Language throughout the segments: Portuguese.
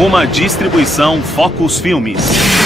Uma distribuição Focus Filmes.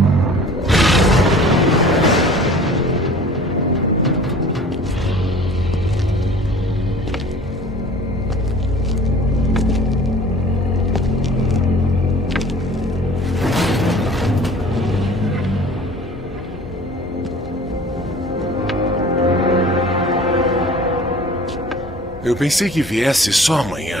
Pensei que viesse só amanhã.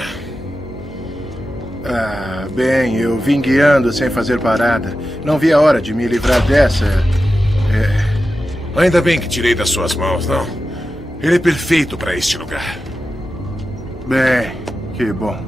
Ah, bem, eu vim guiando sem fazer parada. Não vi a hora de me livrar dessa. É... Ainda bem que tirei das suas mãos, não? Ele é perfeito para este lugar. Bem, que bom.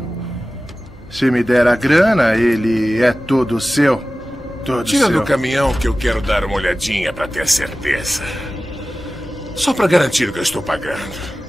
Se me der a grana, ele é todo seu. Todo Tira seu. do caminhão que eu quero dar uma olhadinha para ter certeza. Só para garantir que eu estou pagando.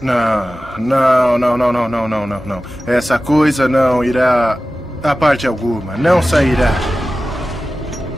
Não, não, não, não, não, não, não, não, não. Essa coisa não irá a parte alguma. Não sairá.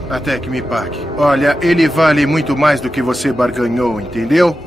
Até que me pague. Olha, ele vale muito mais do que você barganhou, entendeu?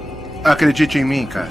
Acredite em mim, cara.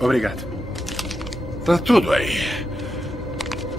Obrigado. Tá tudo aí.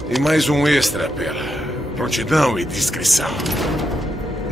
E mais um extra pela prontidão e discrição.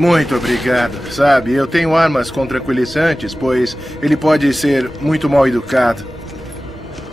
Muito obrigado. Sabe, eu tenho armas com tranquilizantes, pois ele pode ser muito mal educado.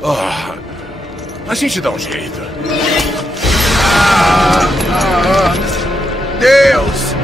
Oh, a gente dá um jeito. Ah, ah, Deus!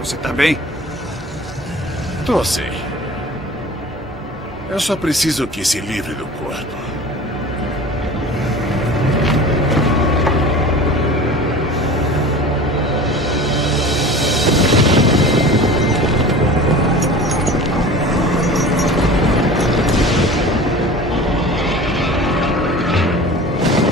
Você tá bem? Tô sim. Eu só preciso que se livre do corpo.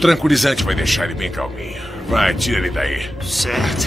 Tranquilizante vai deixar ele bem calminho. Vai, tira ele daí. Certo.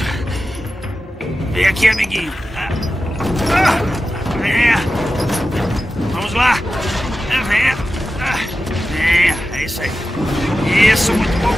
Vem aqui, amiguinho. Ah, ah, venha. Vamos lá. Ah, Venha. Ah, Venha. É isso aí. Isso, muito bom.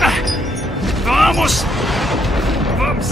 Ah, Vamos. Vamos.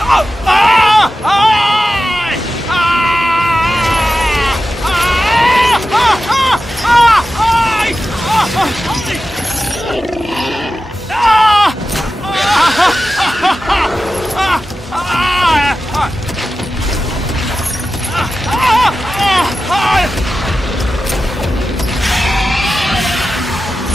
Ah, ah! Ah,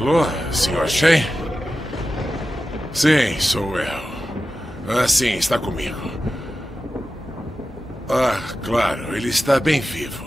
Alô, Sr. Shen? Sim, sou eu. Ah, sim, está comigo. Ah, claro, ele está bem vivo.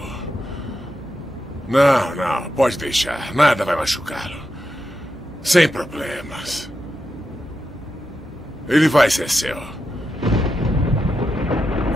Não, não, pode deixar. Nada vai machucá-lo. Sem problemas. Ele vai ser seu.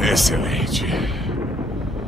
Excelente.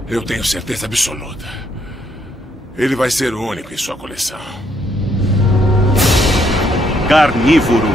Eu tenho certeza absoluta. Ele vai ser o único em sua coleção. Carnívoro.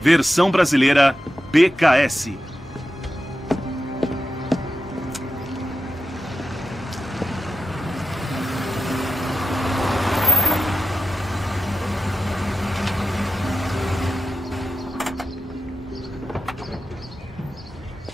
Versão brasileira BKS.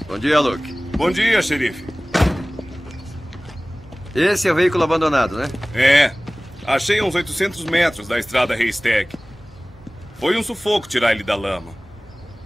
Bom dia, Luke. Bom dia, xerife. Esse é o veículo abandonado, né? É, achei a uns 800 metros da estrada Haystack. Foi um sufoco tirar ele da lama.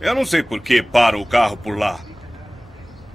Eu não sei por que para o carro por lá.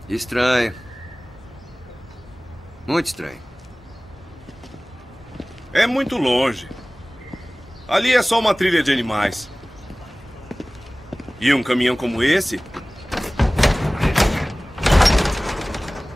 Estranho. Muito estranho. É muito longe. Ali é só uma trilha de animais. E um caminhão como esse?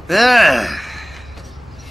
Ah,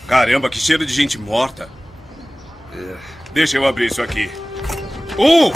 Caramba, que cheiro de gente morta. Deixa eu abrir isso aqui. Um!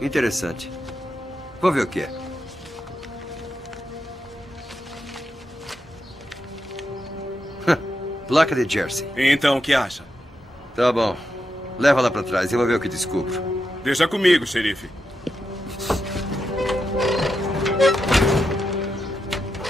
interessante. Vou ver o que é. Placa de Jersey. Então, o que acha? Tá bom. Leva lá pra trás, eu vou ver o que descubro. Deixa comigo, xerife.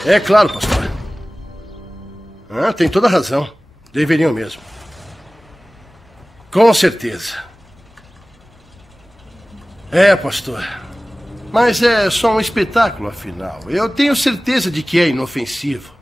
É claro, pastor. Ah, tem toda razão. Deveriam mesmo. Com certeza. É, pastor. Mas é só um espetáculo, afinal. Eu tenho certeza de que é inofensivo.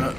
Ah.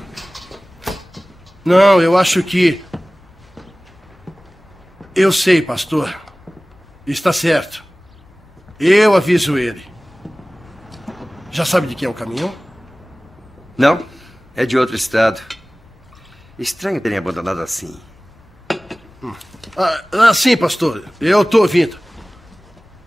Não, eu acho que. Eu sei, pastor. Está certo. Eu aviso ele. Já sabe de quem é o caminhão? Não, é de outro estado. Estranho terem abandonado assim. Ah, ah, sim, pastor. Eu estou ouvindo.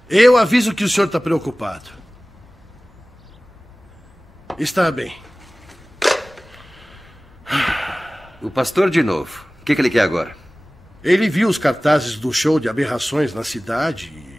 Eu aviso que o senhor está preocupado. Está bem. O pastor de novo. O que, que ele quer agora? Ele viu os cartazes do show de aberrações na cidade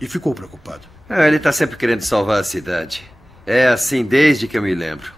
e, ficou preocupado. Ah, ele tá sempre querendo salvar a cidade. É assim desde que eu me lembro.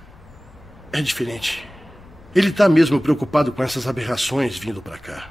É diferente. Ele está mesmo preocupado com essas aberrações vindo para cá.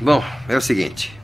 Bom, é o seguinte.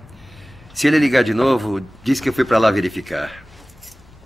Se ele ligar de novo, diz que eu fui para lá verificar.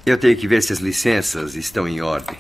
Eu tenho que ver se as licenças estão em ordem.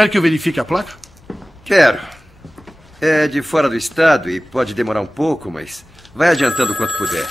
Quer que eu verifique a placa? Quero. É de fora do estado e pode demorar um pouco, mas vai adiantando o quanto puder.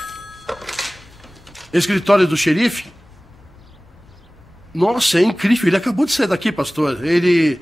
Escritório do xerife? Nossa, é incrível. Ele acabou de sair daqui, pastor. Ele.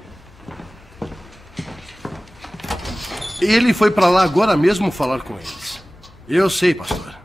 Ele foi para lá agora mesmo falar com eles. Eu sei, pastor.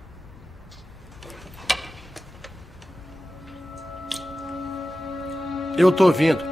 Eu tô vindo.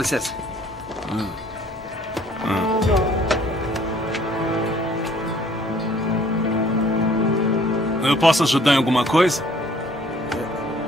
Com licença. Eu posso ajudar em alguma coisa?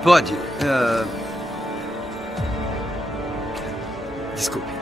Pode. ah, Desculpe.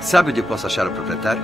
Sabe onde eu posso achar o proprietário?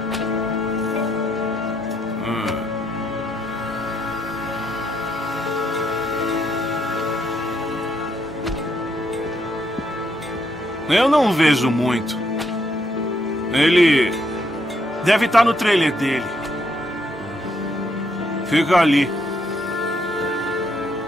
Eu não vejo muito. Ele deve estar no trailer dele. Fica ali.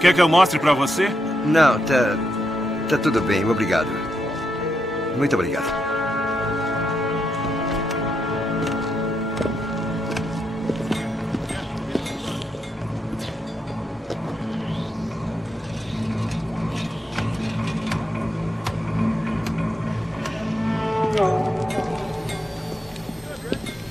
Quer que eu mostre pra você? Não, tá. Tá tudo bem, obrigado. Muito obrigado.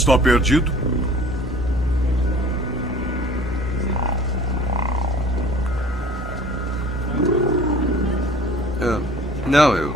Está perdido? Ah, não, eu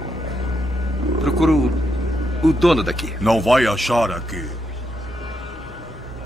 procuro o, o dono daqui. Não vai achar aqui.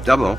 Tá bom.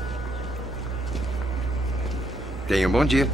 Tenha um bom dia.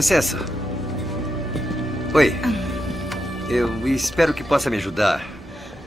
Licença. Oi. Eu espero que possa me ajudar.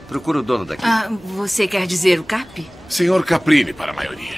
Procuro o dono daqui. Ah, você quer dizer o Cap? Senhor Caprini para a maioria.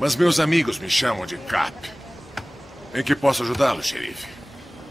Mas meus amigos me chamam de Cap. Em que posso ajudá-lo, xerife?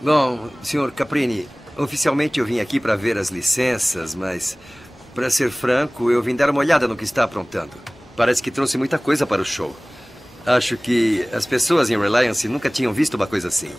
Bom, senhor Caprini, oficialmente eu vim aqui para ver as licenças, mas, para ser franco, eu vim dar uma olhada no que está aprontando. Parece que trouxe muita coisa para o show. Acho que as pessoas em Reliance nunca tinham visto uma coisa assim.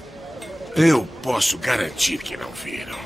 Eu posso garantir que não viram.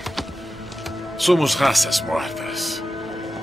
Somos raças mortas.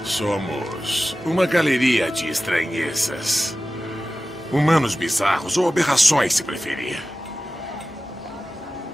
Somos uma galeria de estranhezas. Humanos bizarros ou aberrações, se preferir.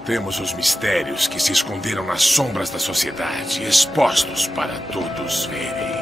Temos os mistérios que se esconderam nas sombras da sociedade, expostos para todos verem.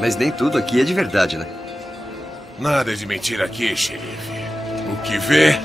Mas nem tudo aqui é de verdade, né? Nada de mentira aqui, xerife. O que vê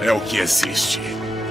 é o que existe.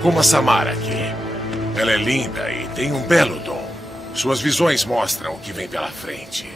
Como a Samara aqui. Ela é linda e tem um belo dom. Suas visões mostram o que vem pela frente.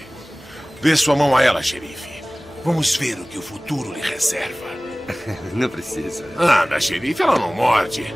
Dê sua mão a ela, xerife. Vamos ver o que o futuro lhe reserva. Não precisa. Anda, xerife, ela não morde.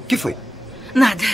O que foi? Nada.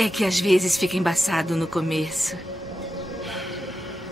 É que às vezes fica embaçado no começo.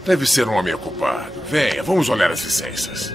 Deve ser um homem ocupado. Venha, vamos olhar as licenças.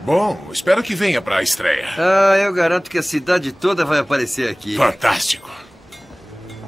Bom, espero que venha para a estreia. Ah, eu garanto que a cidade toda vai aparecer aqui. Fantástico.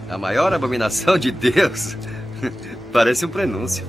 A maior abominação de Deus. Parece um prenúncio.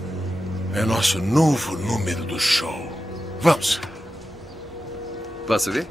É nosso novo número do show. Vamos. Posso ver?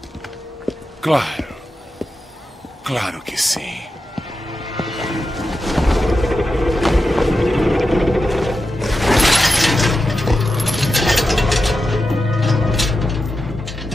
Claro. Claro que sim.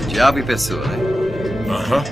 Diabo em pessoa, né? Aham.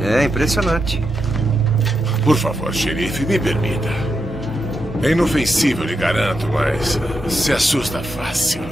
É impressionante. Por favor, xerife, me permita. É inofensível, lhe garanto, mas se assusta fácil.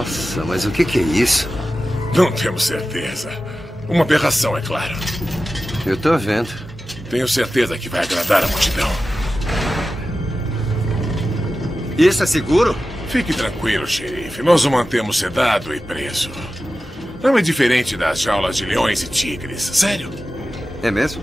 Nossa, mas o que, que é isso? Não temos certeza. Uma aberração, é claro. Eu tô vendo. Tenho certeza que vai agradar a multidão. Isso é seguro? Fique tranquilo, xerife. Nós o mantemos sedado e preso. Não é diferente das jaulas de leões e tigres. Sério? É mesmo?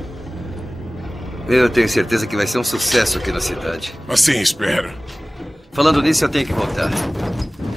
Eu tenho certeza que vai ser um sucesso aqui na cidade. Assim espero. Falando nisso, eu tenho que voltar.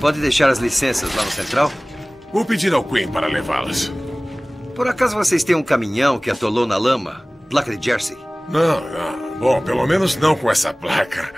Pode deixar as licenças lá no central? Vou pedir ao Queen para levá-las. Por acaso vocês têm um caminhão que atolou na lama? Placa de Jersey? Não, não. Bom, pelo menos não com essa placa.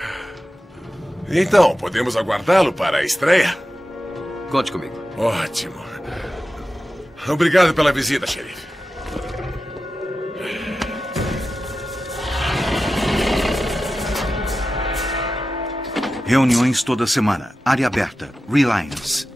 Então, podemos aguardá-lo para a estreia? Conte comigo. Ótimo. Obrigado pela visita, xerife. Reuniões toda semana. Área aberta. Reliance.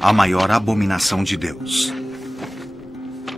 A maior abominação de Deus.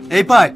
Ei, pai.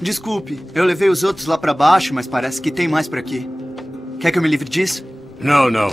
Desculpe, eu levei os outros lá pra baixo, mas parece que tem mais por aqui. Quer que eu me livre disso? Não, não.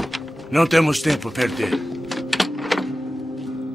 Não temos tempo a perder.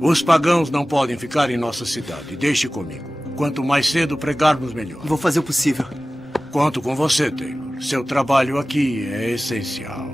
Os pagãos não podem ficar em nossa cidade. Deixe comigo. Quanto mais cedo pregarmos, melhor. Vou fazer o possível. Conto com você, Taylor. Seu trabalho aqui é essencial.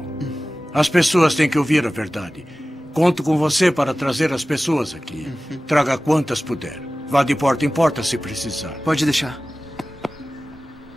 As pessoas têm que ouvir a verdade. Conto com você para trazer as pessoas aqui. Traga quantas puder. Vá de porta em porta se precisar. Pode deixar.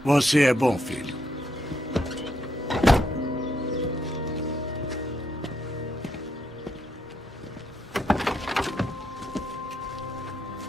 Você é bom, filho.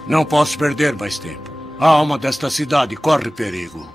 Não posso perder mais tempo. A alma desta cidade corre perigo.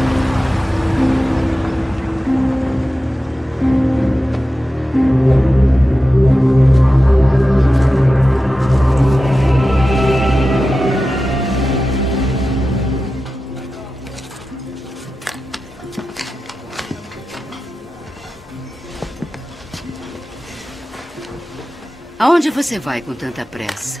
Você vai com tanta pressa?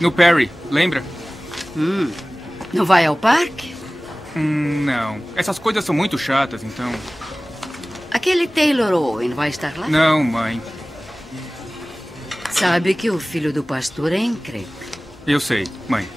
No Perry, lembra? Hum. Não vai ao parque? Hum, não. Essas coisas são muito chatas, então. Aquele Taylor Owen vai estar lá? Não, mãe. Sabe que o filho do pastor é encrenca. Eu sei, mãe.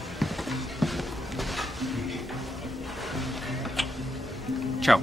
Tchau.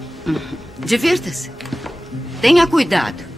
Divirta-se. Tenha cuidado.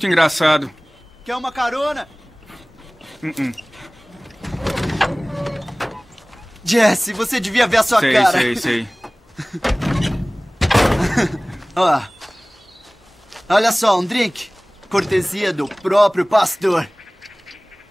Muito engraçado. Quer uma carona? Uh-uh. Jesse, você devia ver a sua sei, cara. sei, sei. Ó. Olha só, um drink. Cortesia do próprio pastor.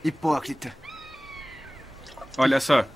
Hipócrita. Olha só.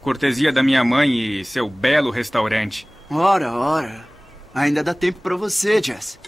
Cortesia da minha mãe e seu belo restaurante. Ora, ora. Ainda dá tempo pra você, Jess.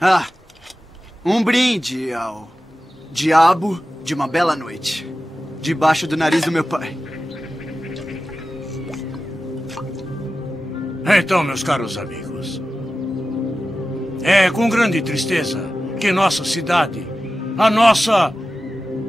Ah, um brinde ao diabo de uma bela noite. Debaixo do nariz do meu pai. Então, meus caros amigos, é com grande tristeza que nossa cidade, a nossa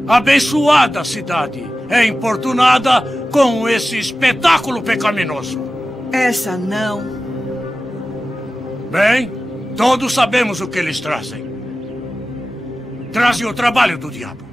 abençoada cidade, é importunada com esse espetáculo pecaminoso. Essa não. Bem, todos sabemos o que eles trazem. Trazem o trabalho do diabo.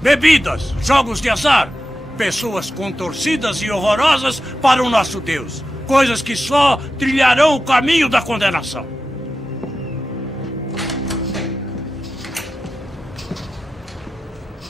Bebidas, jogos de azar, pessoas contorcidas e horrorosas para o nosso Deus. Coisas que só trilharão o caminho da condenação.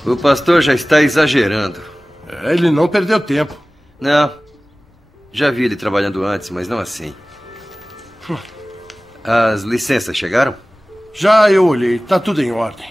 O pastor já está exagerando. É, ele não perdeu tempo. Não. Já vi ele trabalhando antes, mas não assim. As licenças chegaram? Já eu olhei, tá tudo em ordem.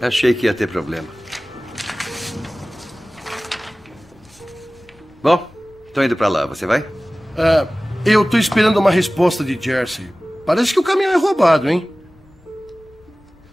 Achei que ia ter problema. Bom, tô indo pra lá. Você vai? É, eu tô esperando uma resposta de Jersey. Parece que o caminhão é roubado, hein?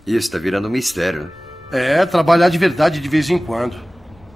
Isso tá virando um mistério. né? É, trabalhar de verdade de vez em quando.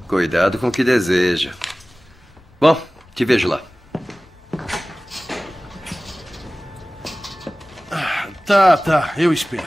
Cuidado com o que deseja. Bom, te vejo lá. Tá, tá, eu espero.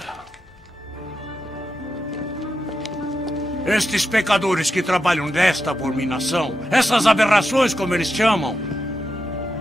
Estes pecadores que trabalham nesta abominação, essas aberrações, como eles chamam,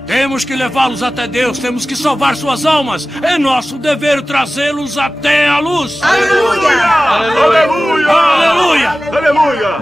temos que levá-los até Deus, temos que salvar suas almas. É nosso dever trazê-los até a luz. Aleluia! Aleluia! Aleluia! Aleluia!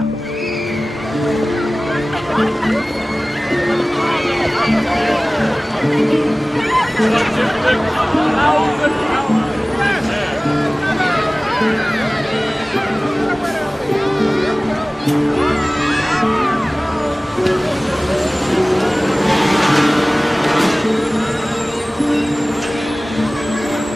Ô,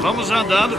vamos andando.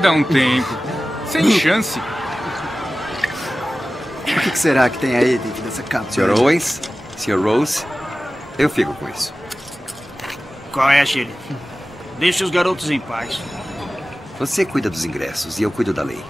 Dá um tempo. Sem chance. O que, que será que tem aí dentro dessa capa? Sr. Owens, Sr. Rose, eu fico com isso. Qual é, xerife? Deixe os garotos em paz. Você cuida dos ingressos e eu cuido da lei.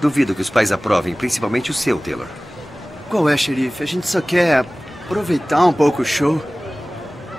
Duvido que os pais aprovem, principalmente o seu, Taylor. Qual é, xerife? A gente só quer aproveitar um pouco o show.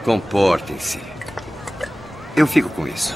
Comportem-se. Eu fico com isso.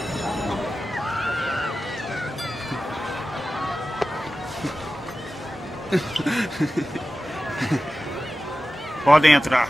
Podem entrar.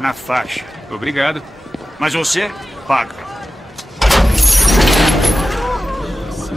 Na faixa. Obrigado. Mas você paga.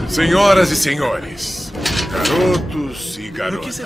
Senhoras e senhores, garotos e garotas,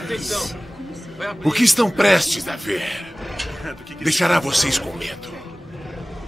o que estão prestes a ver deixará vocês com medo.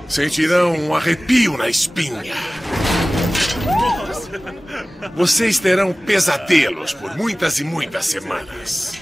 Sentirão um arrepio na espinha. Vocês terão pesadelos por muitas e muitas semanas.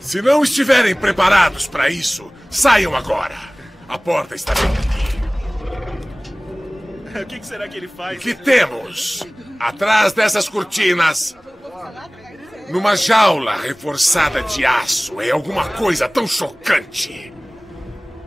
Se não estiverem preparados para isso, saiam agora. A porta está bem aqui. O que, será que ele faz? O que temos atrás dessas cortinas? Numa jaula reforçada de aço é alguma coisa tão chocante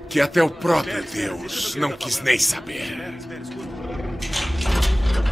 que até o próprio Deus não quis nem saber.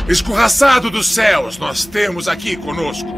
Escorraçado dos céus, nós temos aqui conosco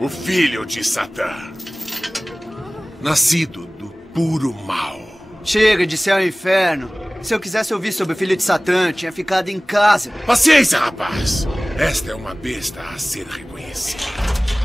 o filho de Satã, nascido do puro mal. Chega de céu e inferno. Se eu quisesse ouvir sobre o filho de Satã, tinha ficado em casa. Paciência, rapaz. Esta é uma besta a ser reconhecida.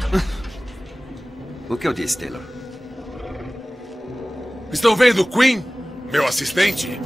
O que eu disse, Taylor? Estão vendo Queen, meu assistente?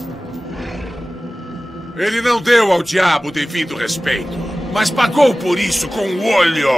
Ele não deu ao diabo devido respeito, mas pagou por isso com o olho.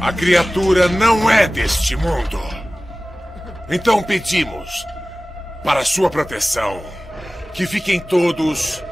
A criatura não é deste mundo. Então pedimos, para sua proteção, que fiquem todos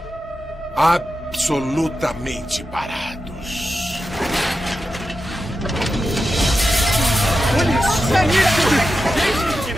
absolutamente parados.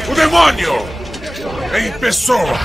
O demônio! Em pessoa!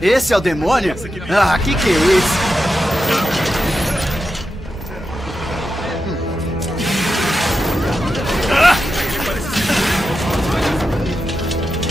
Esse é o demônio? Ah, que que é isso?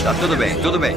Tá tudo bem, tudo bem.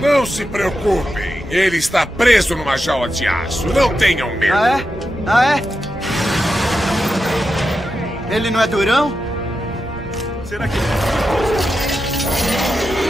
Não se preocupem, ele está preso numa jaula de aço. Não tenham medo. Ah, é? Ah, é? Ele não é durão? Será que.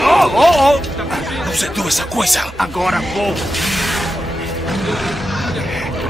Oh, oh, oh! Não sentou essa coisa? Agora vou.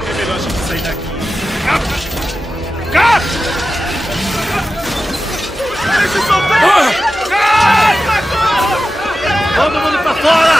É melhor a gente sair daqui. Cat! Deixa eu soltar! Todo mundo pra fora!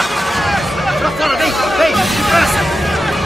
Pra fora, vem, vem, depressa!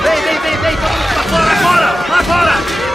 Vem, vem, vem, vem, todo mundo pra fora agora! Agora!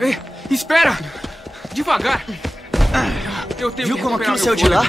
Ei, espera! Devagar! Eu tenho Viu que como aquilo saiu de lá?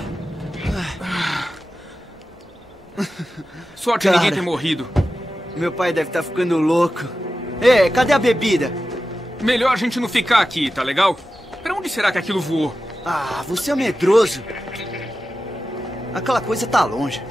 Sorte Cara. ninguém ter morrido. Meu pai deve estar ficando louco. Ei, cadê a bebida? Melhor a gente não ficar aqui, tá legal? Pra onde será que aquilo voou? Ah, você é medroso. Aquela coisa tá longe.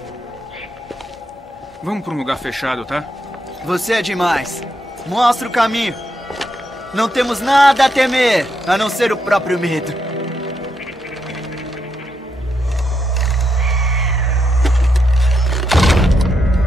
Vamos pra um lugar fechado, tá? Você é demais. Mostra o caminho. Não temos nada a temer, a não ser o próprio medo.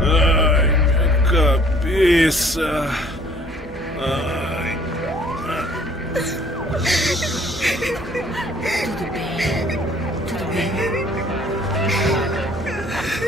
Ai, minha cabeça. Ai.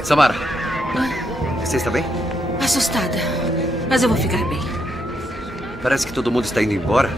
Samara, você está bem? Assustada. Mas eu vou ficar bem. Parece que todo mundo está indo embora.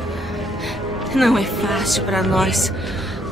Não é fácil para nós.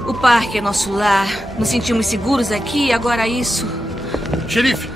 O parque é nosso lar. Nos sentimos seguros aqui e agora isso. Xerife,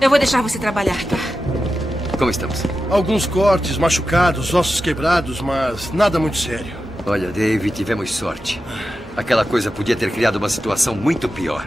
Eu vou deixar você trabalhar, tá? Como estamos? Alguns cortes, machucados, ossos quebrados, mas nada muito sério. Olha, Dave, tivemos sorte. Aquela coisa podia ter criado uma situação muito pior.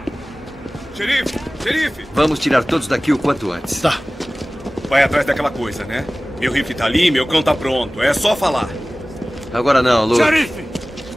Xerife! Xerife! Vamos tirar todos daqui o quanto antes. Tá. Vai atrás daquela coisa, né? Meu tá ali, meu cão tá pronto. É só falar. Agora não, Luke. Xerife!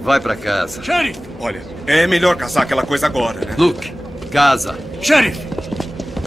Vai pra casa. Xerife! Olha, é melhor caçar aquela coisa agora, né? Luke, casa. Xerife!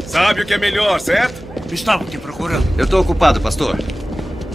Sabe o que é melhor, certo? Estava te procurando. Eu tô ocupado, pastor.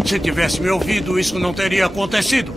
Se tivesse me ouvido, isso não teria acontecido.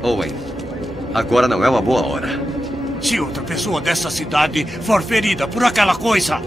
Owen, agora não é uma boa hora. Se outra pessoa dessa cidade for ferida por aquela coisa,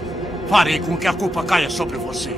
farei com que a culpa caia sobre você.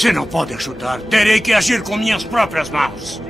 Se não pode ajudar, terei que agir com minhas próprias mãos.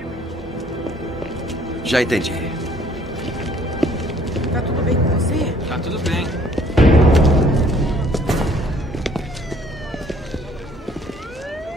Já entendi. Tá tudo bem com você? Tá tudo bem.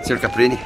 Sr. Caprini,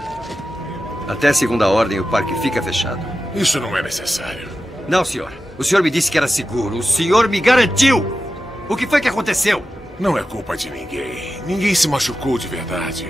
até segunda ordem o parque fica fechado. Isso não é necessário. Não, senhor. O senhor me disse que era seguro. O senhor me garantiu. O que foi que aconteceu? Não é culpa de ninguém. Ninguém se machucou de verdade.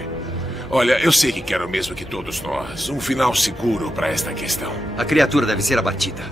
Olha, eu sei que quero o mesmo que todos nós. Um final seguro para esta questão. A criatura deve ser abatida.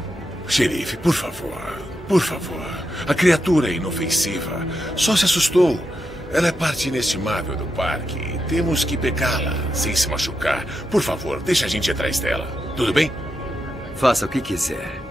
Xerife, por favor. Por favor. A criatura é inofensiva. Só se assustou. Ela é parte inestimável do parque. Temos que pegá-la sem se machucar. Por favor, deixa a gente atrás dela. Tudo bem? Faça o que quiser.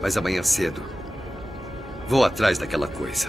Mas amanhã cedo, vou atrás daquela coisa.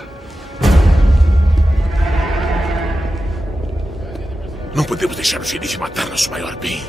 Não podemos deixar o xerife matar nosso maior bem.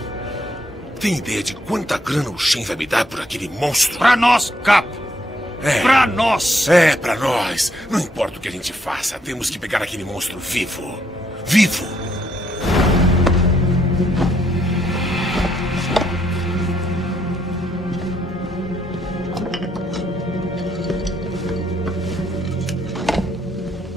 Tem ideia de quanta grana o Shen vai me dar por aquele monstro? Pra nós, Cap! É. Pra nós! É, pra nós. Não importa o que a gente faça, temos que pegar aquele monstro vivo. Vivo!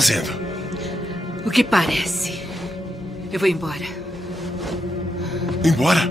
Fazendo? O que parece. Eu vou embora. Embora?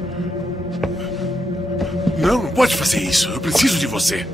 Não, não pode fazer isso. Eu preciso de você.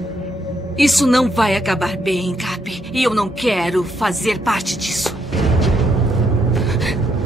Isso não vai acabar bem, Cap. E eu não quero fazer parte disso.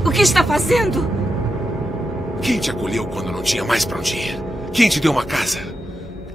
O que está fazendo? Quem te acolheu quando não tinha mais para onde ir? Quem te deu uma casa?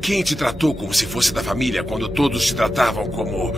Quem te tratou como se fosse da família quando todos te tratavam como.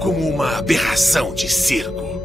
Como uma aberração de circo?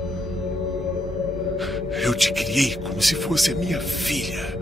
Eu te criei como se fosse a minha filha.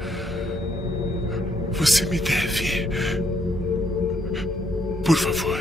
Você me deve. Por favor.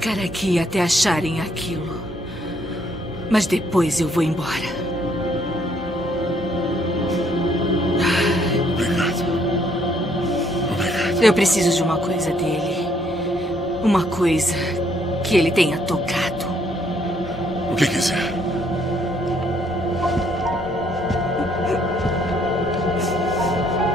ficar aqui até acharem aquilo. Mas depois eu vou embora. Obrigado. Obrigado. Eu preciso de uma coisa dele. Uma coisa que ele tenha tocado. O que quiser.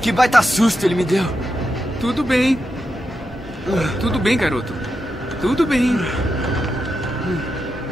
Que baita susto ele me deu. Tudo bem. Tudo bem, garoto. Tudo bem.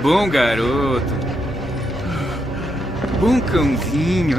Bom garoto. Bom cãozinho.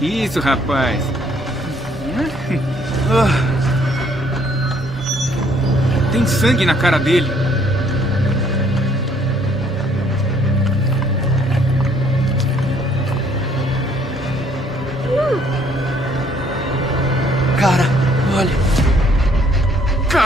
Isso, rapaz. Tem sangue na cara dele.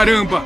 Caramba!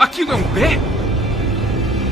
Aquilo é um pé?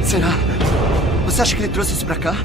Será? Você acha que ele trouxe isso pra cá?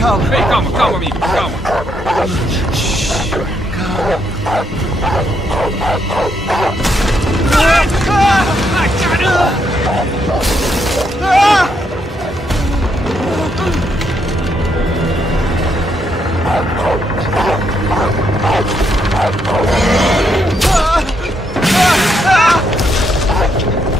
Calma. Ei, calma, calma, amigo, calma. Ai, caramba!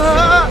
Deve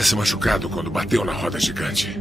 ter se machucado quando bateu na roda gigante.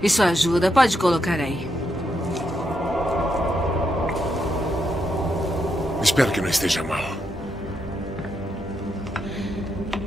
Isso ajuda. Pode colocar aí. Espero que não esteja mal.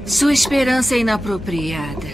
Sua esperança é inapropriada.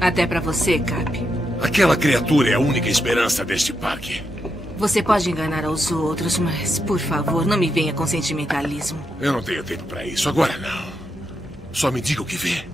Até pra você, Cap. Aquela criatura é a única esperança deste parque. Você pode enganar aos outros, mas, por favor, não me venha com sentimentalismo. Eu não tenho tempo para isso. Agora não. Só me diga o que vê.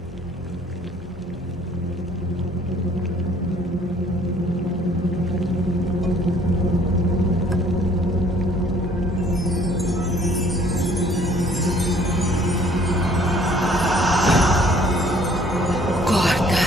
Corda.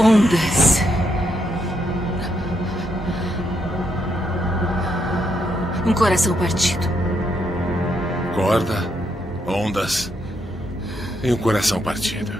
Ondas. Um coração partido. Corda, ondas e um coração partido.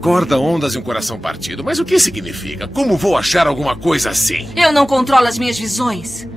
Corda, ondas e um coração partido. Mas o que significa? Como vou achar alguma coisa assim? Eu não controlo as minhas visões.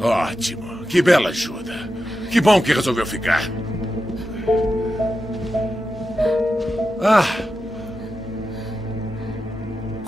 Ótimo. Que bela ajuda. Que bom que resolveu ficar. Ah.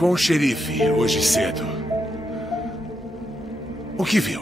com o xerife hoje cedo. O que viu?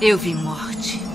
Eu vi morte.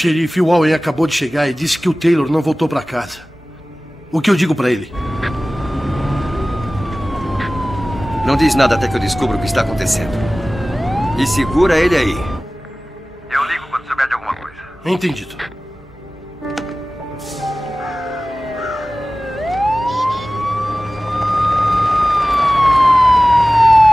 Xerife, o Owen acabou de chegar e disse que o Taylor não voltou para casa. O que eu digo para ele? Não diz nada até que eu descubra o que está acontecendo. E segura ele aí. Eu ligo quando souber de alguma coisa. Entendido.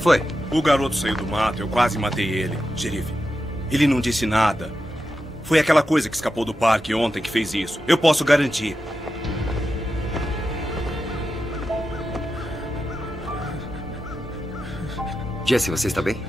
Foi? O garoto saiu do mato, eu quase matei ele, xerife. Ele não disse nada. Foi aquela coisa que escapou do parque ontem que fez isso. Eu posso garantir. Jesse, você está bem?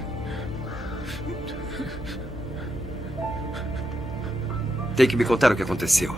Tem que me contar o que aconteceu.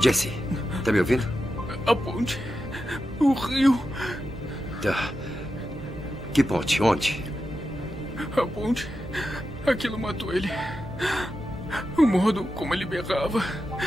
Jesse, tá me ouvindo? A ponte. O rio. Tá. Que ponte? Onde? A ponte. Aquilo matou ele. O modo como ele berrava.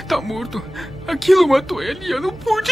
Tá morto. Aquilo matou ele e eu não pude.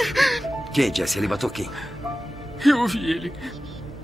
Quem, Jesse? Ele matou quem? Eu vi ele.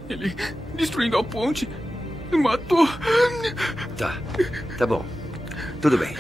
Ele destruindo a ponte. Matou. Tá. Tá bom. Tudo bem.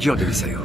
De onde ele saiu?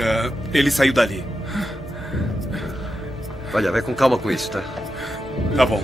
Ah, ele saiu dali. Olha, vai com calma com isso, tá? Tá bom.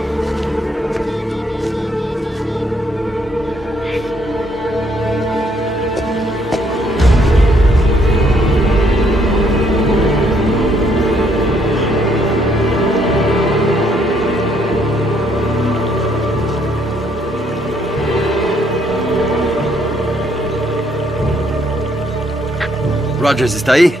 Rogers está aí?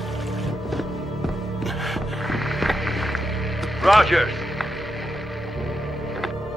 Rogers!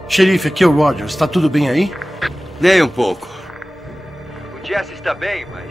Xerife, aqui é o Rogers. Está tudo bem aí? Nem um pouco. O Jesse está bem, mas.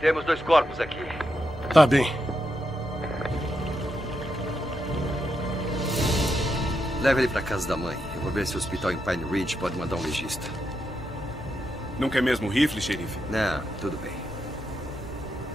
Temos dois corpos aqui. Tá bem. Leva ele pra casa da mãe. Eu vou ver se o hospital em Pine Ridge pode mandar um legista. Não quer mesmo o rifle, xerife? Não, tudo bem.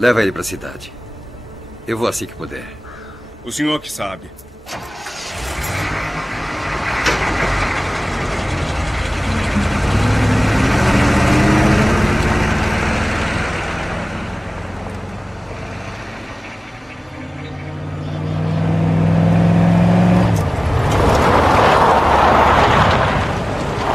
Leva ele pra cidade. Eu vou assim que puder. O senhor que sabe.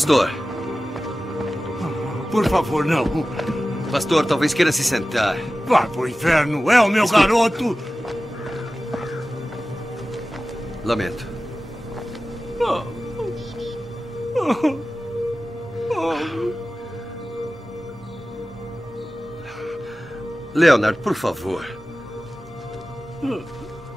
Pastor. Por favor, não. Pastor, talvez queira se sentar. Vá pro inferno. É o meu garoto. Lamento. Leonard, por favor.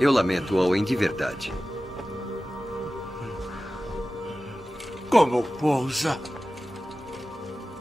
Eu lamento, Owen, de verdade. Como pousa.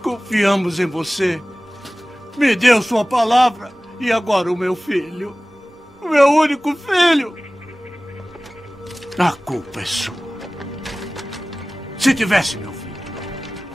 Confiamos em você. Me deu sua palavra. E agora o meu filho. O meu único filho. A culpa é sua. Se tivesse, meu filho,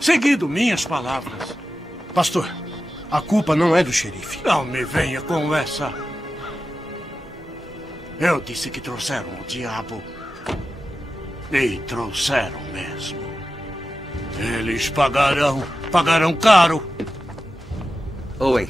seguido minhas palavras. Pastor, a culpa não é do xerife. Não me venha com essa. Eu disse que trouxeram o diabo. E trouxeram mesmo. Eles pagarão, pagarão caro. Owen,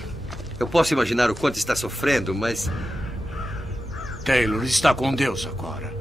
eu posso imaginar o quanto está sofrendo, mas. Taylor está com Deus agora.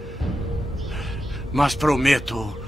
Mas prometo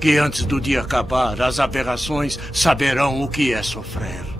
que antes do dia acabar, as aberrações saberão o que é sofrer.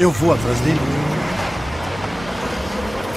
Eu vou atrás dele.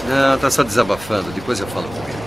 Não, tá só desabafando. Depois eu falo com ele.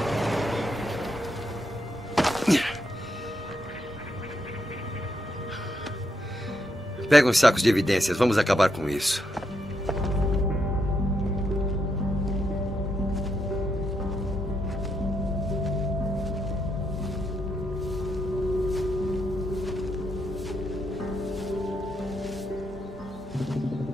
Pega uns sacos de evidências. Vamos acabar com isso.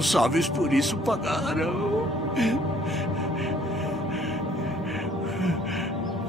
Responsáveis por isso pagarão.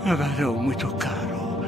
Pagarão muito caro.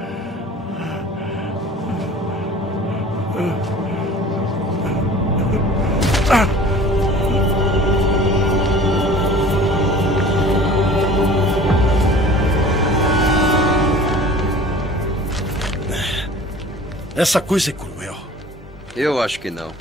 Ah! Essa coisa é cruel. Eu acho que não.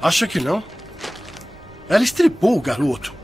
Acha que não? Ela estripou o garoto.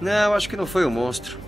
Não, acho que não foi o monstro.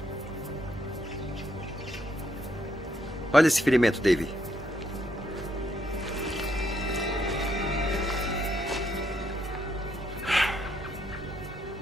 Olha esse ferimento, Dave.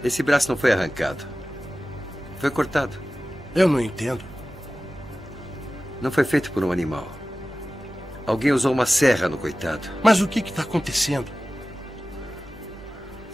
Esse braço não foi arrancado. Foi cortado. Eu não entendo. Não foi feito por um animal. Alguém usou uma serra no coitado. Mas o que está acontecendo?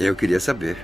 Eu queria saber.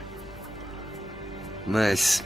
Mas.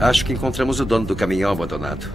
Acho que encontramos o dono do caminhão abandonado.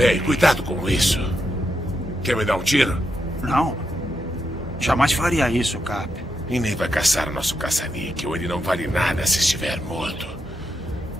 Ei, cuidado com isso. Quer me dar um tiro? Não. Jamais faria isso, Cap. E nem vai caçar nosso caça-níquel. Ele não vale nada se estiver morto.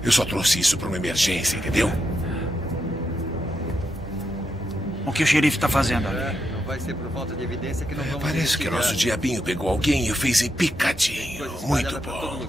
Eu só trouxe isso para uma emergência, entendeu? O que o xerife está fazendo ali? Não vai ser por falta de evidência que não vamos Parece que nosso diabinho pegou alguém e o fez em picadinho. Muito bom.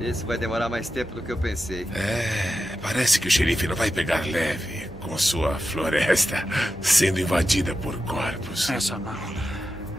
Esse vai demorar mais tempo do que eu pensei. É, parece que o xerife não vai pegar leve com sua floresta sendo invadida por corpos. Essa não.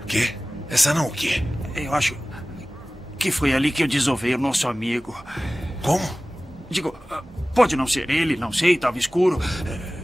Quê? Essa não o quê? Eu acho que foi ali que eu desovei o nosso amigo. Como? Digo, pode não ser ele, não sei, estava escuro.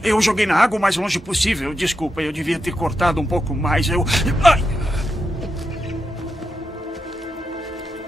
Eu joguei na água o mais longe possível. Desculpa, eu devia ter cortado um pouco mais. Eu. Ai!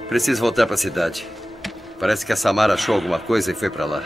Preciso voltar para a cidade. Parece que a Samara achou alguma coisa e foi para lá.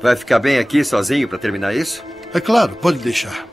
Vai ficar bem aqui sozinho para terminar isso? É claro, pode deixar.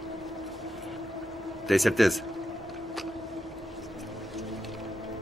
Tem certeza?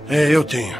É, eu tenho.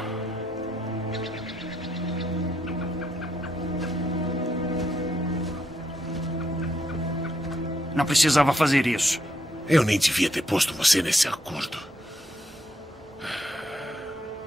Não precisava fazer isso. Eu nem devia ter posto você nesse acordo.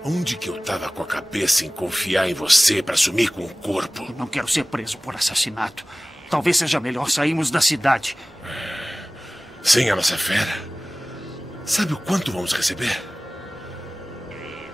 Onde que eu tava com a cabeça em confiar em você para sumir com o corpo? Não quero ser preso por assassinato. Talvez seja melhor sairmos da cidade. Sem a nossa fera? Sabe o quanto vamos receber?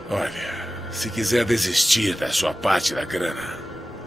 Olha, se quiser desistir da sua parte da grana,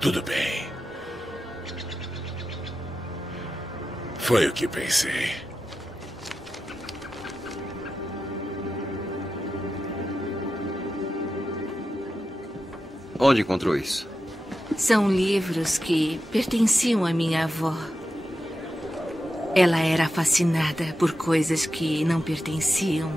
tudo bem. Foi o que pensei. Onde encontrou isso? São livros que pertenciam à minha avó. Ela era fascinada por coisas que não pertenciam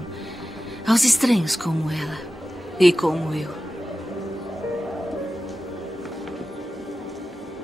aos estranhos como ela e como eu.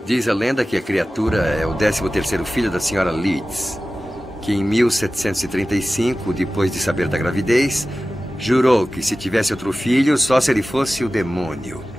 Diz a lenda que a criatura é o 13º filho da senhora Leeds, que em 1735, depois de saber da gravidez, jurou que se tivesse outro filho, só se ele fosse o demônio.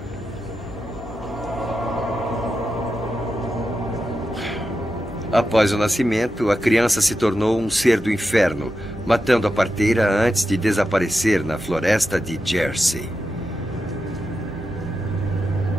Após o nascimento, a criança se tornou um ser do inferno, matando a parteira antes de desaparecer na floresta de Jersey.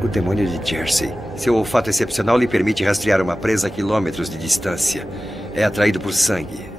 O demônio de Jersey. Seu olfato excepcional lhe permite rastrear uma presa a quilômetros de distância. É atraído por sangue,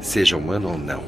seja humano ou não.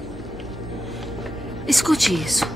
Escute isso.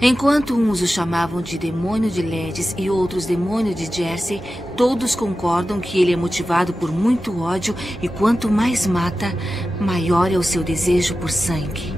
Enquanto uns o chamavam de demônio de Ledes e outros demônio de Jersey, todos concordam que ele é motivado por muito ódio e quanto mais mata, maior é o seu desejo por sangue.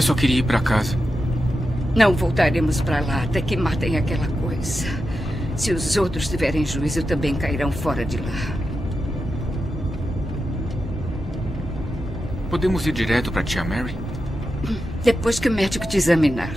Eu só queria ir para casa. Não voltaremos para lá até que matem aquela coisa. Se os outros tiverem juízo, também cairão fora de lá. Podemos ir direto para tia Mary? Depois que o médico te examinar.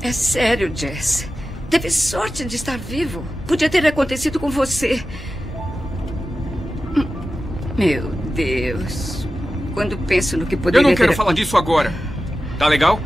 É sério, Jess. Teve sorte de estar vivo. Podia ter acontecido com você. Meu Deus. Quando penso no que poderia Eu não quero ter... falar disso agora. Tá legal?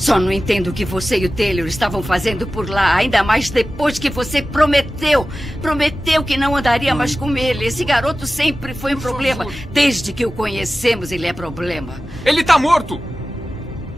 Só não entendo o que você e o Taylor estavam fazendo por lá, ainda mais depois que você prometeu. Prometeu que não andaria mais com ele. Esse garoto sempre foi um problema. Desde que o conhecemos, ele é problema. Ele tá morto!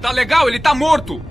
Tá legal, ele tá morto!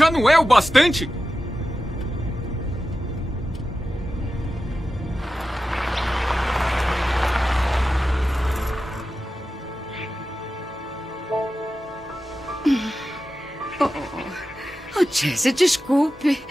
Já não é o bastante? Oh, oh Jesse, desculpe.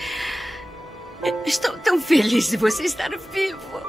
Estou tão feliz de você estar vivo.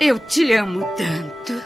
Eu te amo tanto.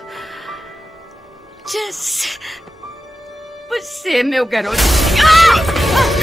Jesse, você é meu garoto. Ah!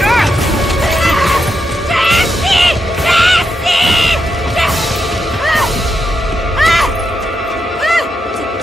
Ah!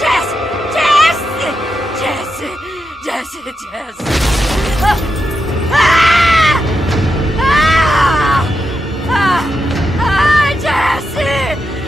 Jesse! Jesse! Jesse, Jesse. Ah! Ah! Ah! Ah! Ah! Jesse!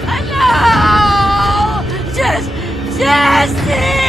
Ah, não! Jesse! Jesse!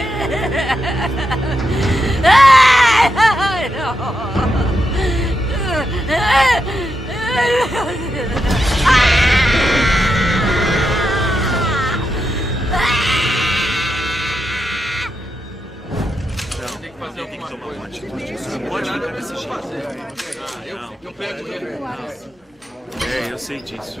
É, eu sei disso.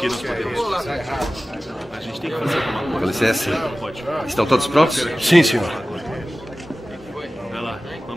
Que nós podemos? A gente tem que fazer alguma coisa. Com licença. Estão todos prontos? Sim, senhor.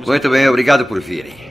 Muito bem, obrigado por virem.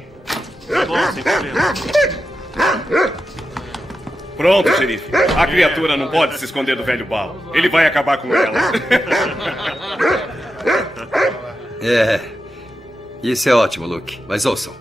Bom, sem problema. Pronto, xerife. A criatura não pode se esconder do velho Bal. Ele vai acabar com ela. É. Isso é ótimo, Luke. Mas ouçam.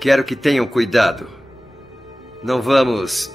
Quero que tenham cuidado. Não vamos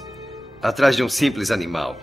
atrás de um simples animal.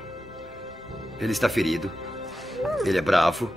Ele está ferido. Ele é bravo.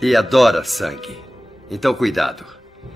E adora sangue. Então, cuidado.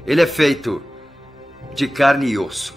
Ele é feito de carne e osso.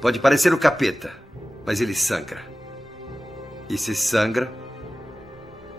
Pode parecer o capeta, mas ele sangra. E se sangra,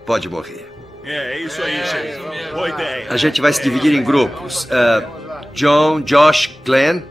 pode morrer. É, é isso aí, xerife. Boa ideia. A gente vai se dividir em grupos. Ah, John, Josh, Glenn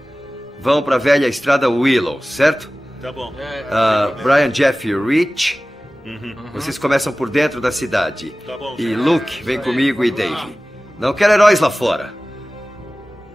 vão para a velha estrada Willow, certo? Tá bom. Ah, Brian, Jeff e Rich, Uhum. vocês começam por dentro da cidade. Tá bom, E Luke vem comigo e Dave. Não quero heróis lá fora.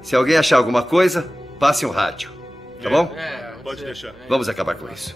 Se alguém achar alguma coisa, passe um rádio. Tá bom? Pode deixar. Vamos acabar com isso.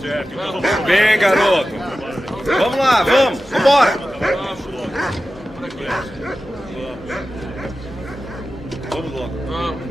Certo, então vamos. Vem, garoto. Vamos lá, vamos. Vambora. Vamos logo.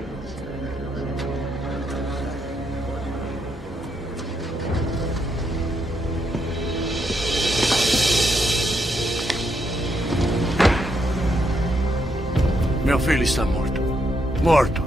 Meu filho está morto. Morto.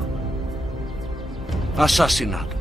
Assassinado.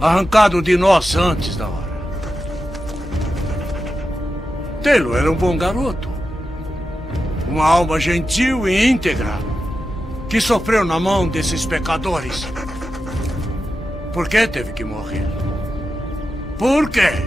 Arrancado de nós antes da hora. Taylor era um bom garoto. Uma alma gentil e íntegra. Que sofreu na mão desses pecadores. Por que teve que morrer? Por quê?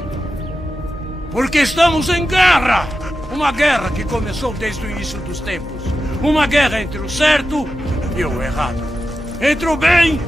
Porque estamos em guerra! Uma guerra que começou desde o início dos tempos. Uma guerra entre o certo e o errado. Entre o bem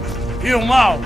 e o mal.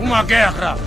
Uma guerra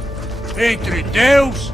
entre Deus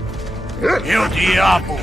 e o diabo.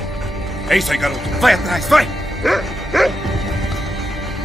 É isso aí, garoto. Vai atrás, vai.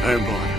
Embora.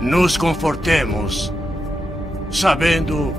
Nos confortemos, sabendo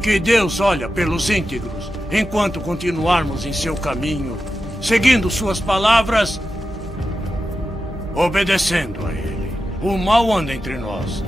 que Deus olha pelos íntegros enquanto continuarmos em seu caminho, seguindo suas palavras, obedecendo a Ele. O mal anda entre nós.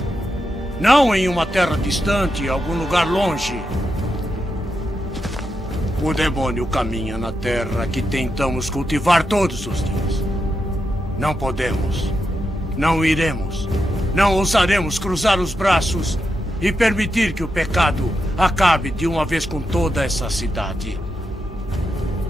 Não em uma terra distante, algum lugar longe. O demônio caminha na terra que tentamos cultivar todos os dias. Não podemos. Não iremos. Não ousaremos cruzar os braços e permitir que o pecado acabe de uma vez com toda essa cidade.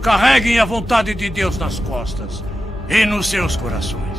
Carreguem a vontade de Deus nas costas e nos seus corações.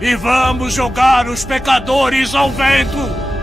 E vamos jogar os pecadores ao vento!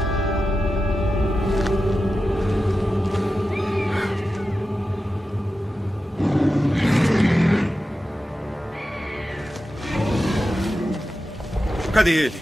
Cadê ele?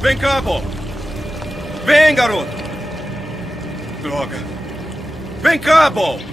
Vem cá, Bob. Vem, garoto. Droga. Vem cá, Bob.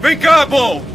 Vem cá, Bob.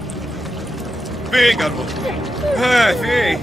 Vem, garoto. É, vem.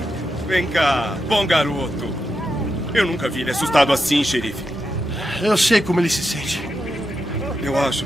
Vem cá. Bom garoto. Eu nunca vi ele assustado assim, xerife. Eu sei como ele se sente. Eu acho.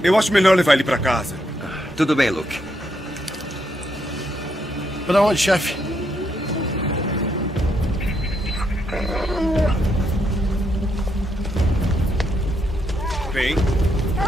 Eu acho melhor levar ele pra casa. Tudo bem, Luke. Pra onde, chefe? Vem.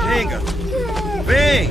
Vem, garoto. Vem.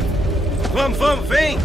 Vamos, vamos, vem.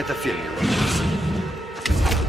Aguenta firme,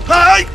Ai!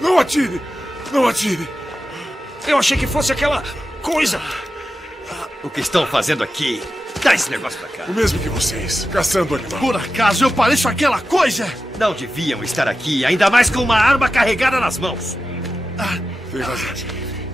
Não atire! Não atire! Eu achei que fosse aquela coisa. O que estão fazendo aqui? Dá esse negócio pra cá. O mesmo que vocês, caçando animal. Por acaso eu pareço aquela coisa? Não deviam estar aqui, ainda mais com uma arma carregada nas mãos. Tem razão, xerife.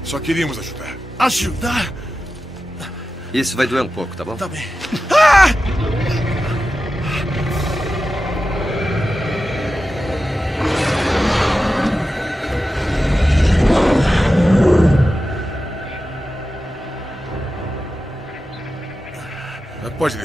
Só queríamos ajudar. Ajudar? Isso vai doer um pouco, tá bom? Tá bem. Ah!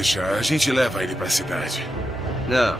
Deixar, a gente leva ele pra cidade. Não.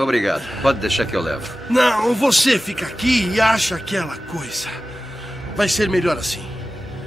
Obrigado. Pode deixar que eu levo. Não, você fica aqui e acha aquela coisa. Vai ser melhor assim.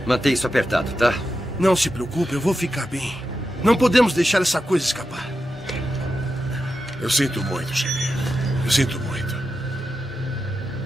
Mantém isso apertado, tá? Não se preocupe, eu vou ficar bem. Não podemos deixar essa coisa escapar. Eu sinto muito, xerife. Eu sinto muito.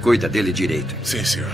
Cuida dele direito. Sim, senhor.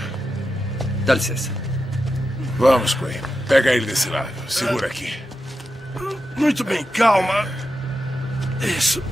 Dá licença. Vamos, Queen. Pega ele desse lado. Segura aqui. Muito bem, calma. Isso.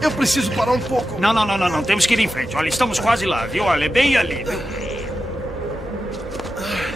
Eu preciso parar um pouco. Não, não, não, não, não. Temos que ir em frente. Olha, estamos quase lá, viu? Olha, é bem ali.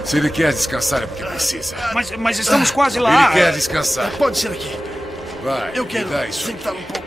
Se ele quer descansar é porque precisa. Mas, mas estamos quase lá. Ele quer descansar. Pode ser aqui. Vai. Eu quero me dá isso. sentar um pouco.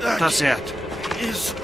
Tá Aqui. certo. Isso.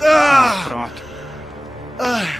Ah! Pronto. Ai.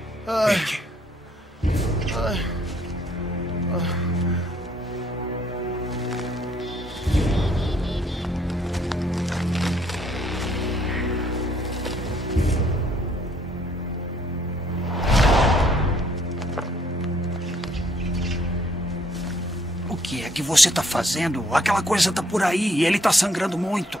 Você tá fazendo? Aquela coisa tá por aí e ele tá sangrando muito.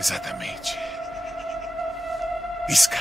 Exatamente. Pisca.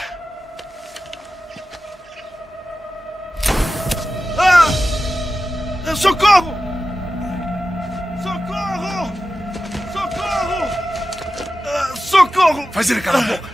Ah! Socorro! Socorro! Socorro! Ah, socorro! Faz ele calar a boca.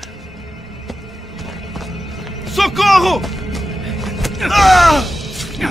Socorro! Ah!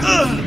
Ah!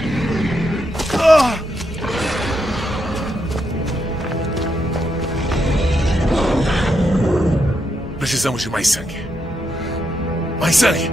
Precisamos de mais sangue. Mais sangue.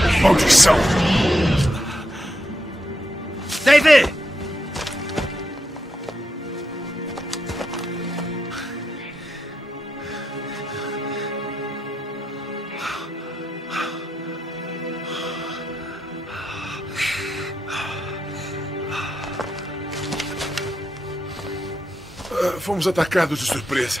Fomos atacados de surpresa.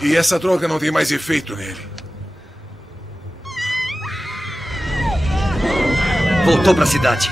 E essa droga não tem mais efeito nele. Voltou pra cidade.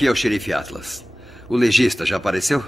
Aqui é o xerife Atlas. O legista já apareceu?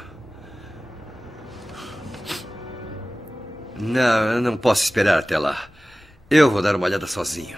Não, eu não posso esperar até lá. Eu vou dar uma olhada sozinho.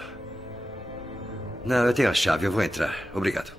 Não, eu tenho a chave, eu vou entrar. Obrigado.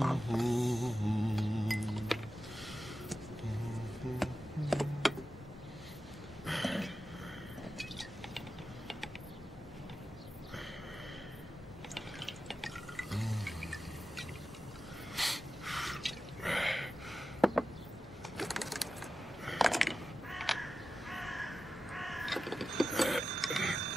Alô?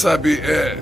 Sabe, é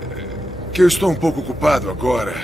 que eu estou um pouco ocupado agora.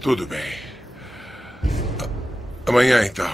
Tudo bem. Amanhã, então.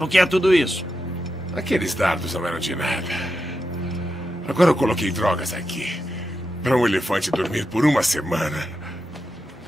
O que é tudo isso? Aqueles dardos não eram de nada. Agora eu coloquei drogas aqui. Para um elefante dormir por uma semana.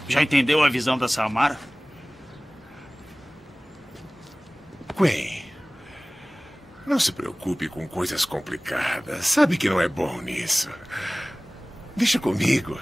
Já entendeu a visão da Samara? Gwen, não se preocupe com coisas complicadas. Sabe que não é bom nisso. Deixa comigo.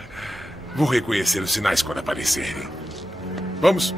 Vou reconhecer os sinais quando aparecerem. Vamos.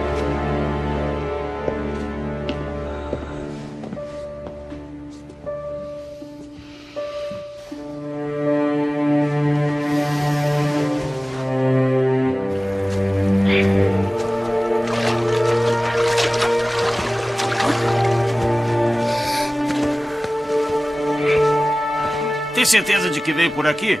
Certeza de que veio por aqui?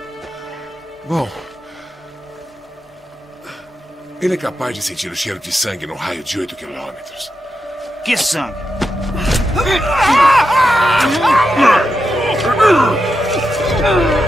Bom. Ele é capaz de sentir o cheiro de sangue no raio de 8 quilômetros. Que sangue? Cala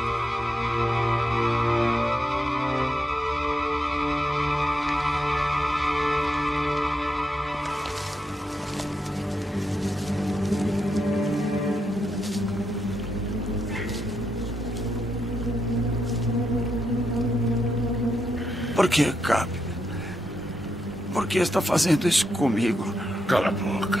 que está fazendo isso comigo? Cala a boca.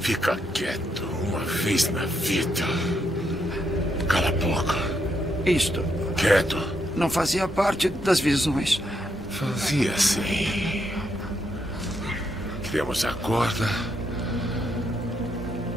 Fica quieto uma vez na vida. Cala a boca. Isto Quieto. não fazia parte das visões. Fazia sim. Temos a corda.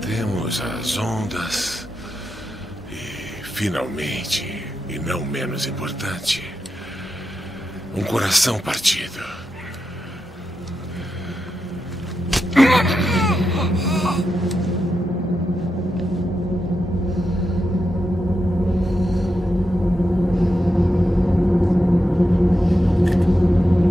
Temos as ondas. E, finalmente, e não menos importante, um coração partido.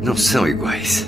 Não são iguais.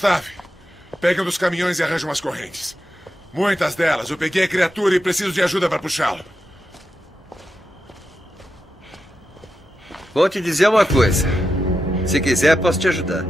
Gustave, pega um dos caminhões e arranja umas correntes. Muitas delas. Eu peguei a criatura e preciso de ajuda para puxá-lo. Vou te dizer uma coisa. Se quiser, posso te ajudar.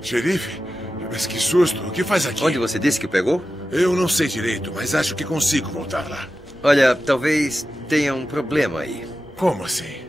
Xerife? Mas que susto. O que faz aqui? Onde você disse que pegou? Eu não sei direito, mas acho que consigo voltar lá. Olha, talvez tenha um problema aí. Como assim?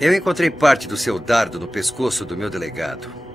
Eu encontrei parte do seu dardo no pescoço do meu delegado.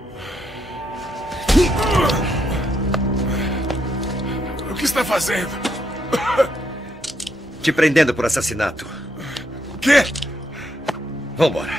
O que está fazendo? Te prendendo por assassinato. Quê? Vambora.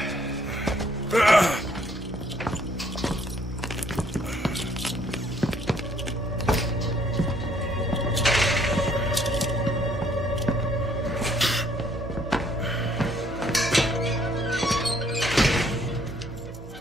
Ah!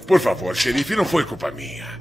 Por favor, xerife, não foi culpa minha.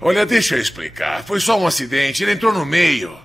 Olha, deixa eu explicar. Foi só um acidente. Ele entrou no meio.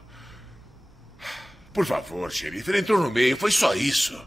Por favor, xerife, ele entrou no meio. Foi só isso.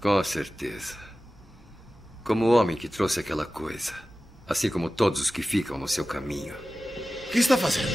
Com certeza. Como o homem que trouxe aquela coisa. Assim como todos os que ficam no seu caminho. O que está fazendo?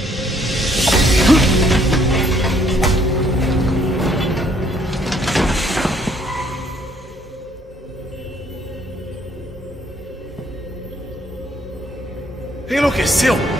Enlouqueceu?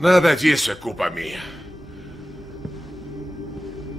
Nada disso é culpa minha.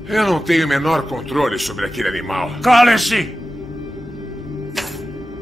Eu não tenho o menor controle sobre aquele animal. Cale-se!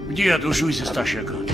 O dia do juiz está chegando.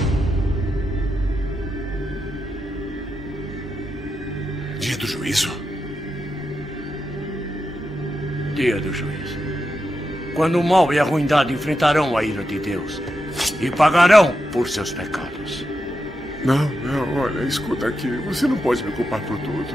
Dia do juízo? Dia do juiz. Quando o mal e a ruindade enfrentarão a ira de Deus e pagarão por seus pecados. Não, não, olha, escuta aqui. Você não pode me culpar por tudo.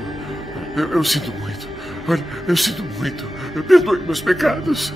Eu, eu sinto muito. Olha, eu sinto muito. Perdoe meus pecados.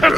É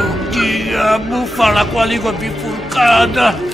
o diabo fala com a língua bifurcada.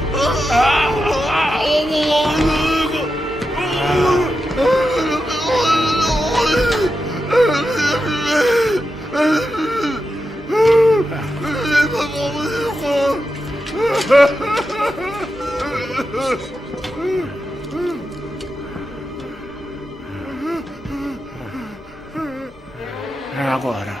agora.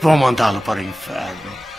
Vou mandá-lo para o inferno.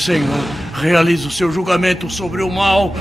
Senhor, realize o seu julgamento sobre o mal.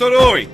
Pastor Owen!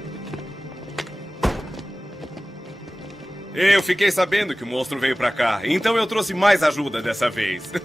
Eu fiquei sabendo que o monstro veio pra cá, então eu trouxe mais ajuda dessa vez.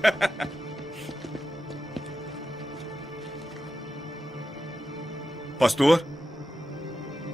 Pastor?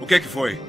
O que é que foi?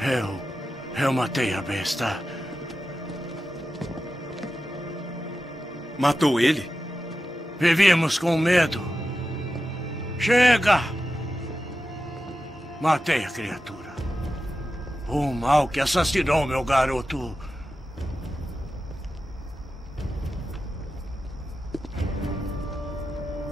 Eu. Eu matei a besta. Matou ele? Vivíamos com medo. Chega! Matei a criatura. O mal que assassinou meu garoto.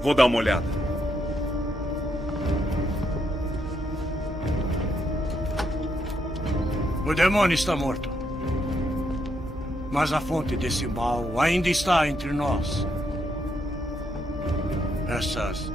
Vou dar uma olhada. O demônio está morto. Mas a fonte desse mal ainda está entre nós. Essas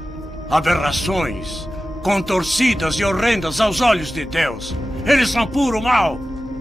aberrações, contorcidas e horrendas aos olhos de Deus, eles são puro mal.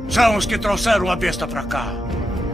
São os que trouxeram a besta para cá.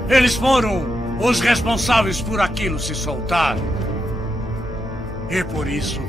Eles foram os responsáveis por aquilo se soltar. E por isso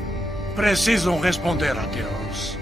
precisam responder a Deus.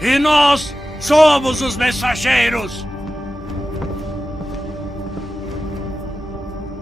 E nós somos os mensageiros.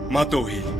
Matou ele.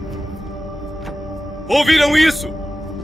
Ouviram isso?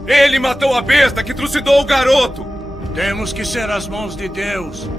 Ele matou a besta que trucidou o garoto. Temos que ser as mãos de Deus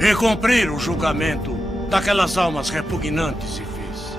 e cumprir o julgamento daquelas almas repugnantes e vis.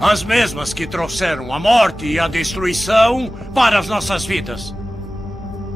As mesmas que trouxeram a morte e a destruição para as nossas vidas.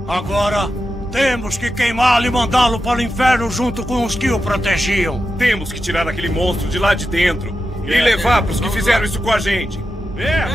Agora temos que queimá-lo e mandá-lo para o inferno junto com os que o protegiam. Temos que tirar aquele monstro de lá de dentro e levar para os que fizeram isso com a gente.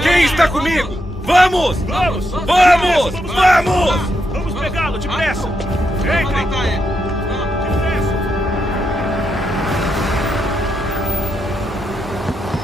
Quem está comigo? Vamos! Vamos! Vamos! Vamos! Vamos pegá-lo, depressa! Entrem!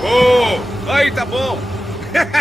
Oh, aí tá bom.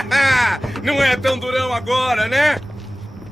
Não é tão durão agora, né?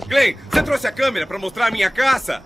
Glenn, você trouxe a câmera pra mostrar a minha caça?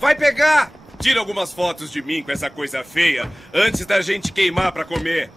Vai pegar! Tira algumas fotos de mim com essa coisa feia antes da gente queimar pra comer.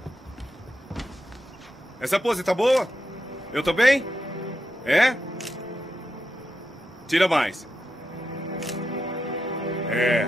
Essa pose tá boa? Eu tô bem? É? Tira mais. É.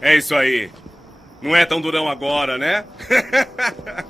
É isso aí. Não é tão durão agora, né?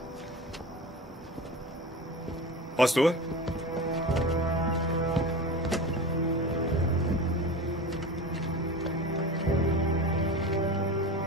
Pastor?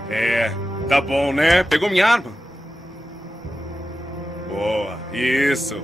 É, tá bom, né? Pegou minha arma? Boa, isso.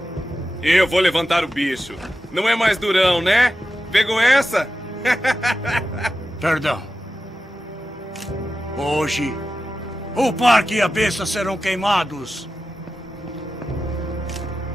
Eu vou levantar o bicho. Não é mais durão, né? Pegou essa? Perdão. Hoje, o parque e a besta serão queimados.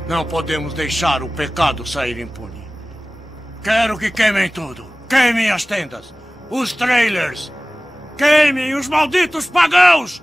Não podemos deixar o pecado sair impune. Quero que queimem tudo. Queimem as tendas, os trailers. Queimem os malditos pagãos!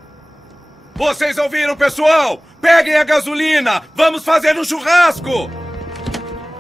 Vocês ouviram, pessoal? Peguem a gasolina! Vamos fazer um churrasco!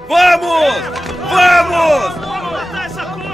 Vamos! Vamos!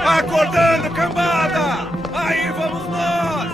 Acordando, cambada! Aí vamos nós!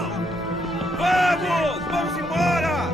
Vamos! Vamos embora!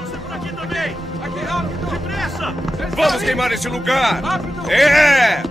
Você por aqui também! Aqui rápido! Depressa! Vamos queimar esse lugar! É!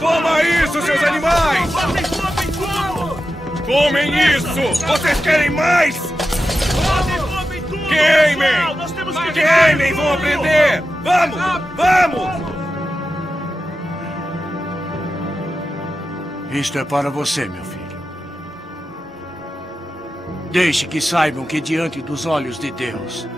Toma isso, seus animais! Tomem isso! Vocês querem mais? Queimem! Queimem! Vão aprender! Vamos! Vamos! Isto é para você, meu filho. Deixe que saibam que diante dos olhos de Deus,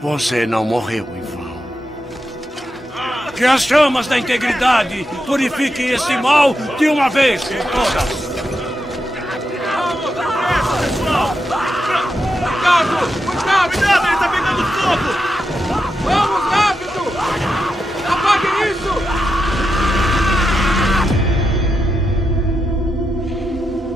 você não morreu em vão. Que as chamas da integridade purifiquem esse mal de uma vez por todas. Cuidado! Cuidado! Cuidado! Ele tá pegando fogo! Vamos, rápido!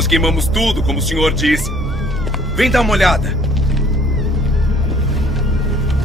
Nós queimamos tudo, como o senhor disse. Vem dar uma olhada.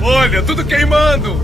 Olha, tudo queimando!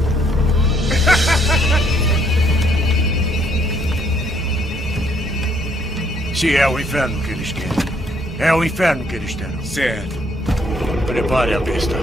Se é o inferno que eles querem, é o inferno que eles terão. Certo. Prepare a besta.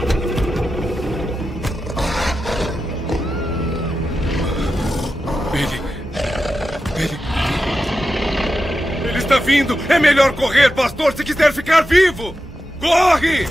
Está vindo! É melhor correr, pastor, se quiser ficar vivo! Corre!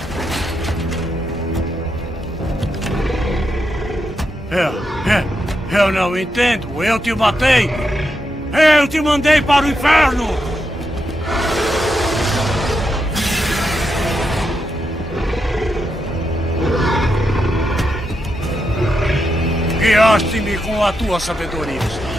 É, é, eu não entendo. Eu te matei. Eu te mandei para o inferno. Guiaste-me com a tua sabedoria.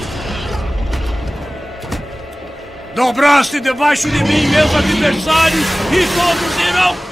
Dobraste debaixo de mim meus adversários e todos irão.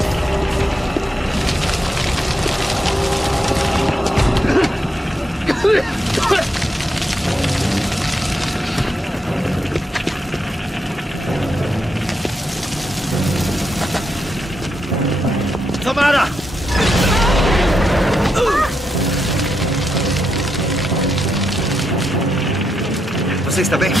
Você está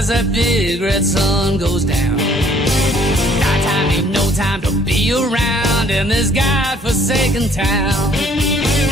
as that big red sun goes down. Night time ain't no time to be around in this godforsaken town.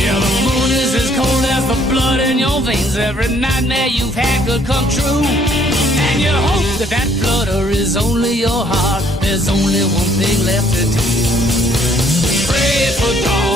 Yeah, the moon is as cold as the blood in your veins. Every nightmare you've had could come true. And you hope that that flutter is only your heart. There's only one thing left to do. Pray for dawn,